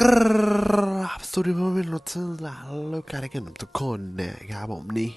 กราบ สวัสดีพ่อแม่รถซึ่งหลานแล้วการได้กันทุกคนนะครับผมนี่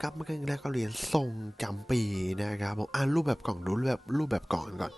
กลับมากันแล้วก็เรียนทรงจำปีนะครับผมอ่ารูปแบบกล่องดูรูปแบบรูปแบบกล่องก่อน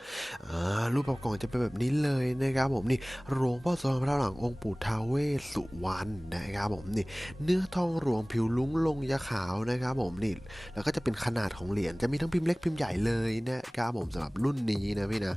อ่ารูปแบบกล่องจะเป็นแบบนี้เลยนะครับผมนี่หลวงพ่อโสธรพระหลังองค์ปู่ท้าวเวสสุวรรณนะครับผมนี่เนื้อทองหลวงผิวลุ้งลงยาขาวนะครับผมนี่แล้วก็จะเป็นขนาดของเหรียญจะมีทั้งพิมพ์เล็กพิมพ์ใหญ่เลยนะครับผมสำหรับรุ่นนี้นะพี่นะ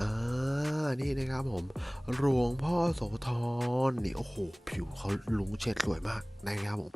อ่านี่นะครับผมหลวงพ่อโสธรนี่โอ้โหผิวเขาลุงเฉดสวยมากนะครับผม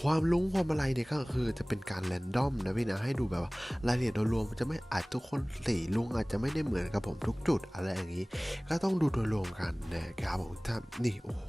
ความลุงความอะไรเนี่ยก็คือจะเป็นการแรนดอมนะพี่นะให้ดูแบบว่ารายละเอียดโดยรวมมันจะไม่อาจทุกคนสีลุงอาจจะไม่ได้เหมือนกับผมทุกจุดอะไรอย่างนี้ ก็ต้องดูโดยรวมกันนะครับผมถ้านี่โอ้โห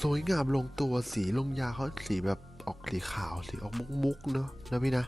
สวยงามลงตัวสีลงยาเขาสีแบบ ออกสีขาวสีออกมุกๆเนอะนะพี่นะ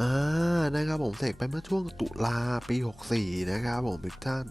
อ่านะครับผมเสกไปเมื่อช่วงตุลาปี 64 นะครับผมทุกท่าน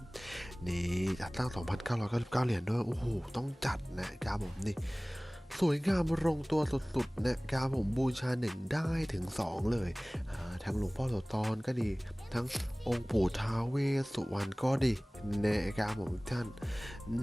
นี่จัดตั้ง 2,999 เหรียญด้วย โอ้โห ต้องจัดนะครับผมนี่ สวยงามลงตัวสุดๆนะครับผมบูชาหนึ่งได้ถึง 2 เลยทั้งหลวงพ่อโสธรก็ดี ทั้งองค์ปู่ท้าวเวสสุวรรณก็ดีนะครับผมท่าน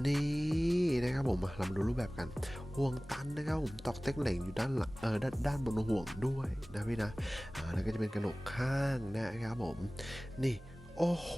นี่นะครับผมมาเรามาดูรูปแบบกัน ห่วงตันนะครับผมตอกเต็กเหล่งอยู่ด้านหลังเออด้านด้านบนห่วงด้วยนะพี่นะอ่าแล้วก็จะเป็นกระโหลกข้างนะครับผมนี่ โอ้โห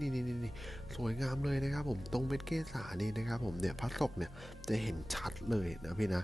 นี่นี่นี่นี่สวยงามเลยนะครับผม ตรงเม็ดเกสานี่นะครับผมเนี่ยพระศกเนี่ยจะเห็นชัดเลยนะพี่นะ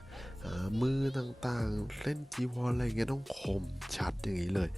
มือต่างๆ เส้นจีวรอะไรเงี้ยต้องคมชัดอย่างนี้เลย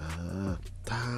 อ่าเท้า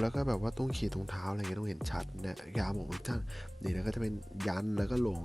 แล้วก็แบบว่าต้องขีดตรงเท้าอะไรเงี้ยต้องเห็นชัดนะครับผมทุกท่านนี่แล้วก็จะเป็นยันแล้วก็หลง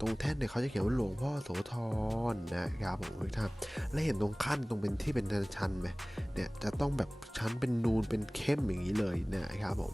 ตรงแท่นเนี่ยเขาจะเขียนว่าหลวงพ่อโสธรนะครับผมทุกท่านและเห็นตรงขั้นตรงเป็นที่เป็นชั้นไหมเนี่ยจะต้องแบบชั้นเป็นนูนเป็นเข้มอย่างนี้เลยนะครับผม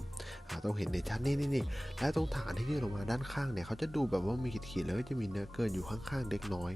ต้องเห็นในชั้นนี่นี่นี่และตรงฐานที่ยื่นออกมาด้านข้างเนี่ยเขาจะดูแบบว่ามีขีดๆแล้วก็จะมีเนื้อเกินอยู่ข้างๆเล็กน้อย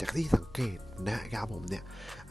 จากที่สังเกตนะครับผมเนี่ย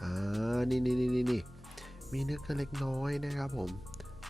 อ่านี่นี่นี่นี่มีเนื้อเกินเล็กน้อยนะครับผม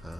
อ่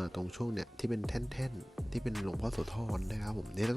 าตรงช่วงเนี่ย ที่เป็นแท่นๆที่เป็นหลวงพ่อโสธรนะครับผมเนี่ยแล้ว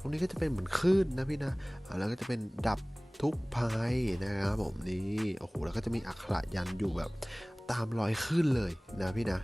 ตรงนี้ก็จะเป็นเหมือนคลื่นนะพี่นะแล้วก็จะเป็นดับทุกภัยนะครับผมนี่โอ้โหแล้วก็จะมีอักขระยันอยู่แบบตามรอยคลื่นเลยนะพี่นะ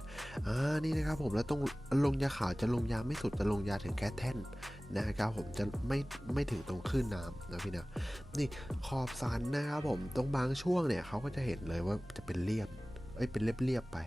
อ่า นี่นะครับผม แล้วตรงลงยาขาวจะลงยาไม่สุดจะลงยาถึงแค่แท่นนะครับผมจะไม่ไม่ถึงตรงคลื่นน้ำนะพี่นะ นี่ขอบสันนะครับผม ตรงบางช่วงเนี่ยเขาก็จะเห็นเลยว่าจะเป็นเรียบ เอ้ย เป็นเรียบๆไป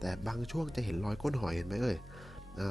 แต่บางช่วงจะเห็นรอยก้นหอยเห็นไหมเอ่ย อ่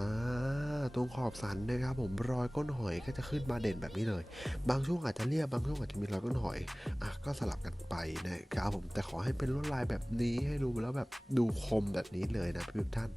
าตรงขอบสันนะครับ ผมรอยก้นหอยก็จะขึ้นมาเด่นแบบนี้เลย บางช่วงอาจจะเรียบบางช่วงอาจจะมีรอยก้นหอยอะก็สลับกันไปนะครับผมแต่ขอให้เป็นลวดลายแบบนี้ให้ดูแล้วแบบดูคมแบบนี้เลยนะพี่ท่าน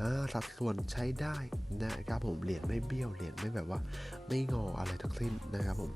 อ่าสัดส่วนใช้ได้นะครับผมเหรียญไม่เบี้ยวเหรียญไม่แบบว่าไม่งออะไรทั้งสิ้นนะครับผม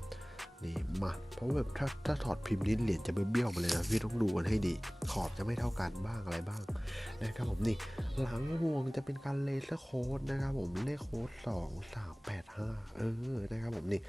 นี่มาเพราะแบบถ้าถ้าถอดพิมพ์นี้เหรียญจะเบี้ยวๆมาเลยนะพี่ต้องดูกันให้ดี ขอบจะไม่เท่ากันบ้างอะไรบ้างนะครับผมนี่หลังห่วงจะเป็นการเลเซอร์โค้ดนะครับผมเลขโค้ดสองสามแปดห้าเออนะครับผมนี่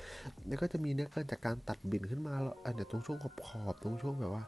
แล้วก็จะมีเนื้อเกินจากการตัดบินขึ้นมาแล้วอันเดี๋ยวตรงช่วงขอบขอบตรงช่วงแบบว่า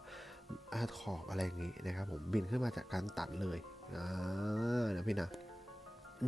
อาขอบอะไรอย่างงี้นะครับผมบินขึ้นมาจากการตัดเลยอ่านะพี่นะ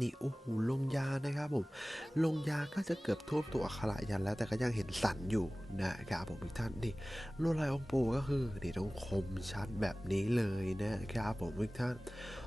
นี่โอ้โหลงยานะครับผมลงยาก็จะเกือบท่วมตัวอักขระยันแล้วแต่ก็ยังเห็นสันอยู่นะครับผมทุกท่านนี่ลวดลายองค์ปู่ก็คือนี่ต้องคมชัดแบบนี้เลยนะครับผมทุกท่าน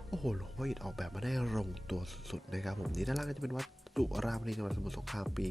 โอ้โหหลวงพ่ออิฐออกแบบมาได้ลงตัวสุดๆนะครับผมนี่ด้านล่างก็จะเป็นวัดจุรามณีจังหวัดสมุทรสงครามปี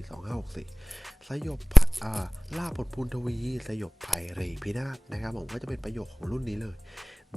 2564 สยบอ่าล่าผลพูนทวี สยบไผ่เรพินาศนะครับผมก็จะเป็นประโยคของรุ่นนี้เลย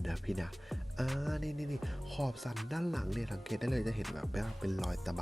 นะพี่นะอ่านี่นี่นี่ขอบสันด้านหลังเนี่ยสังเกตได้เลยจะเห็นแบบว่าเป็นรอยตะไบ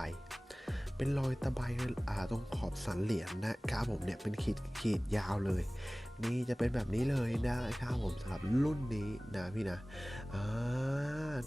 เป็นรอยตะไบอ่าตรงขอบสันเหรียญนะครับผมเนี่ยเป็นขีดขีดยาวเลย นี่จะเป็นแบบนี้เลยนะครับผมสำหรับรุ่นนี้นะพี่นะอ่า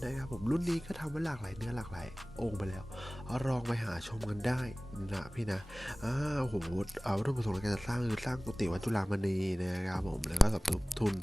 นะครับผมรุ่นนี้ก็ทำไว้หลากหลายเนื้อหลากหลายองค์ไปแล้วลองไปหาชมกันได้นะพี่นะอ่าโอ้โหเอาวัตถุประสงค์ในการจะสร้างคือสร้างกุฏิวัดจุฬามณีนะครับผมแล้วก็สมทบทุน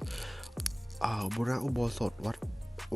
บุรณะอุโบสถวัด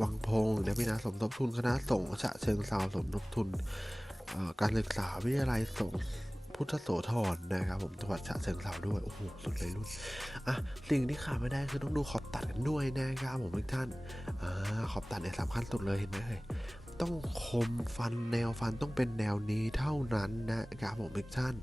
วังพงศ์นะพี่นะสมทบทุนคณะสงฆ์ฉะเชิงเซาสมทบทุนการศึกษาวิทยาลัยสงฆ์พุทธโสธรนะครับผมจังหวัดฉะเชิงเซาด้วยโอ้โหสุดเลยรุ่นอะสิ่งที่ขาดไม่ได้คือต้องดูขอบตัดกันด้วยนะครับผมทุกท่านอ่าขอบตัดเนี่ยสำคัญสุดเลยเห็นไหมเยต้องคมฟันแนวฟันต้องเป็นแนวนี้เท่านั้นนะครับผมทุกท่าน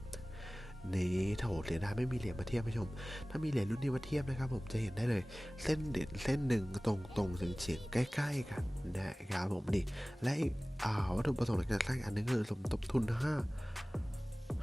นี่โถเสียดายไม่มีเหรียญมาเทียบให้ชม ถ้ามีเหรียญรุ่นนี้มาเทียบนะครับ ผมจะเห็นได้เลย เส้นเด่นเส้นหนึ่งตรงตรงเฉียงเฉียงใกล้ ๆ กันนะครับผมนี่ และอีกอ่าวัตถุประสงค์ในการสร้างอันนึงคือสมทบทุนห้า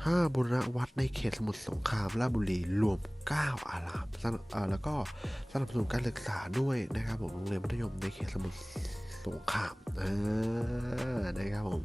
ห้าบุรณวัดในเขตสมุทรสงครามราชบุรีรวม 9 อารามแล้วก็สนับสนุนการศึกษาด้วยนะครับผมโรงเรียนมัธยมในเขตสมุทรสงครามนะครับผม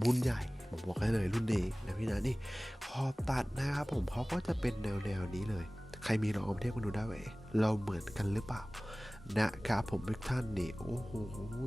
บุญใหญ่ผมบอกได้เลยรุ่นนี้นะพี่นะนี่ขอบตัดนะครับผมเขาก็จะเป็นแนวแนวนี้เลย ใครมีลองเอามาเทียบกันดูได้ไหมเราเหมือนกันหรือเปล่านะครับผมทุกท่านนี่โอ้โห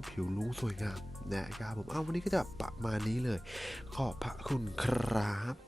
ผิวลุ้งสวยงามนะครับผมเอาวันนี้ก็จะประมาณนี้เลย ขอบพระคุณครับ